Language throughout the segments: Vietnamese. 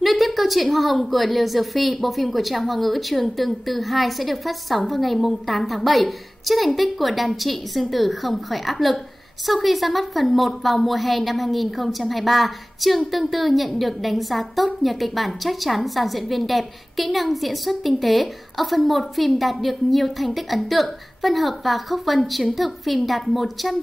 Nối tiếp câu chuyện Hoa Hồng của Liêu Dược Phi, bộ phim của trang Hoa ngữ Trường Tương Tư 2 sẽ được phát sóng vào ngày 8 tháng 7. Trước thành tích của đàn chị Dương Tử không khỏi áp lực. Sau khi ra mắt phần 1 vào mùa hè năm 2023, Trường Tương Tư nhận được đánh giá tốt nhờ kịch bản chắc chắn, dàn diễn viên đẹp, kỹ năng diễn xuất tinh tế. Ở phần 1, phim đạt được nhiều thành tích ấn tượng. Vân Hợp và Khốc Vân chứng thực phim đạt 100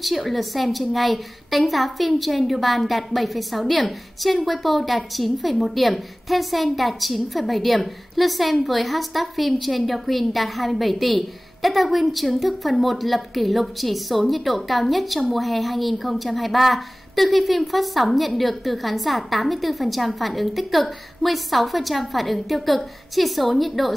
triệu lượt xem trên ngày. Đánh giá phim trên Duban đạt 7,6 điểm, trên Weibo đạt 9,1 điểm, Tencent đạt 9,7 điểm. Lượt xem với hashtag phim trên Douyin đạt 27 tỷ. DataWin chứng thực phần 1 lập kỷ lục chỉ số nhiệt độ cao nhất trong mùa hè 2023. Từ khi phim phát sóng nhận được từ khán giả 84% phản ứng tích cực, 16% phản ứng tiêu cực, chỉ số nhiệt độ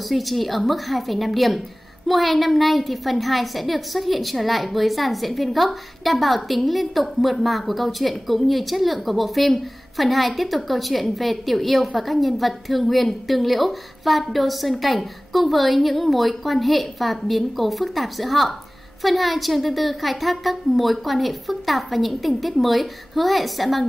duy trì ở mức 2,5 điểm. Mùa hè năm nay thì phần 2 sẽ được xuất hiện trở lại với dàn diễn viên gốc, đảm bảo tính liên tục mượt mà của câu chuyện cũng như chất lượng của bộ phim. Phần 2 tiếp tục câu chuyện về Tiểu Yêu và các nhân vật Thương Huyền, Tương Liễu và Đô Sơn Cảnh cùng với những mối quan hệ và biến cố phức tạp giữa họ. Phần 2, trường tương tư khai thác các mối quan hệ phức tạp và những tình tiết mới, hứa hẹn sẽ mang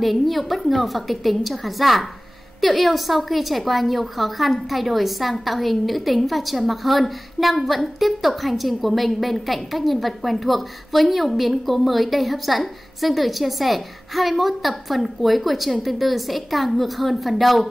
đến nhiều bất ngờ và kịch tính cho khán giả. Tiểu yêu sau khi trải qua nhiều khó khăn, thay đổi sang tạo hình nữ tính và trầm mặc hơn, nàng vẫn tiếp tục hành trình của mình bên cạnh các nhân vật quen thuộc với nhiều biến cố mới đầy hấp dẫn. Dương Tử chia sẻ, 21 tập phần cuối của trường tương tư sẽ càng ngược hơn phần đầu.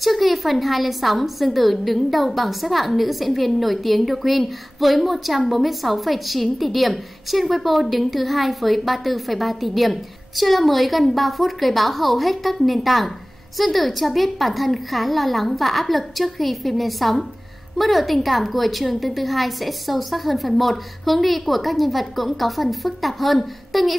Trước khi phần 2 lên sóng, Dương Tử đứng đầu bảng xếp hạng nữ diễn viên nổi tiếng The Queen với 146,9 tỷ điểm, trên Weibo đứng thứ hai với 34,3 tỷ điểm. Chưa là mới gần 3 phút gây bão hầu hết các nền tảng. Dương Tử cho biết bản thân khá lo lắng và áp lực trước khi phim lên sóng. Mức độ tình cảm của trường Tương Tư 2 sẽ sâu sắc hơn phần 1, hướng đi của các nhân vật cũng có phần phức tạp hơn. Tôi nghĩ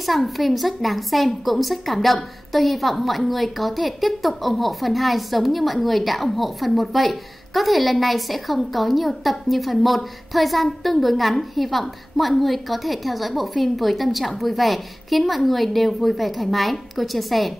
rằng phim rất đáng xem, cũng rất cảm động. Tôi hy vọng mọi người có thể tiếp tục ủng hộ phần 2 giống như mọi người đã ủng hộ phần 1 vậy. Có thể lần này sẽ không có nhiều tập như phần 1, thời gian tương đối ngắn, hy vọng mọi người có thể theo dõi bộ phim với tâm trạng vui vẻ, khiến mọi người đều vui vẻ thoải mái, cô chia sẻ.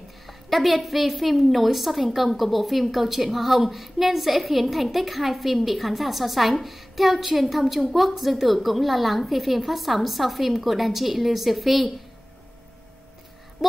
Đặc biệt vì phim nối so thành công của bộ phim Câu chuyện Hoa Hồng nên dễ khiến thành tích hai phim bị khán giả so sánh. Theo truyền thông Trung Quốc, Dương Tử cũng lo lắng khi phim phát sóng sau phim của đàn chị Lưu Diệp Phi.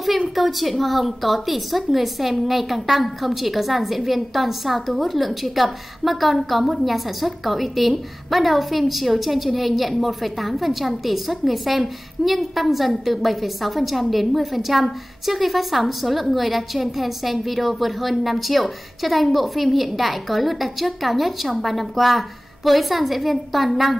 Bộ phim Câu chuyện Hoa Hồng có tỷ suất người xem ngày càng tăng, không chỉ có dàn diễn viên toàn sao thu hút lượng truy cập mà còn có một nhà sản xuất có uy tín. Ban đầu phim chiếu trên truyền hình nhận 1,8% tỷ suất người xem nhưng tăng dần từ 7,6% đến 10%. Trước khi phát sóng, số lượng người đặt trên Tencent Video vượt hơn 5 triệu, trở thành bộ phim hiện đại có lượt đặt trước cao nhất trong 3 năm qua. Với dàn diễn viên toàn năng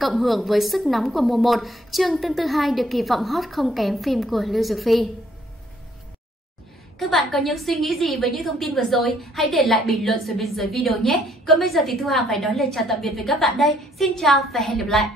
cộng hưởng với sức nóng của mùa 1, chương Tương Tư 2 được kỳ vọng hot không kém phim của Lưu Dược Phi. Các bạn có những suy nghĩ gì với những thông tin vừa rồi? Hãy để lại bình luận xuống bên dưới video nhé. Còn bây giờ thì Thu Hà phải nói lời chào tạm biệt với các bạn đây. Xin chào và hẹn gặp lại.